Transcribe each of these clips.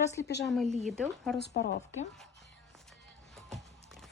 Дорослі піжами Lidl, розпаровки.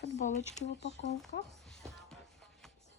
Футболочки в упаковках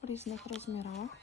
в різних розмірах.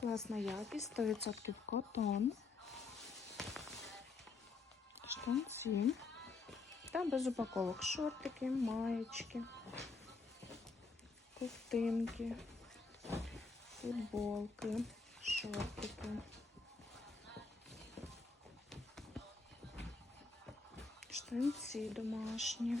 Класна якість, 100% котон. Штанці. Та без упаковок шортики, маєчки, ковтинки, футболки, шортики. Штанці домашні.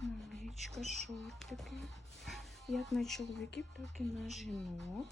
Маєчка, шортики. Як на чоловіків, так і на жінок.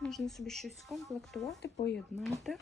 Можна собі щось скомплектувати, поєднати.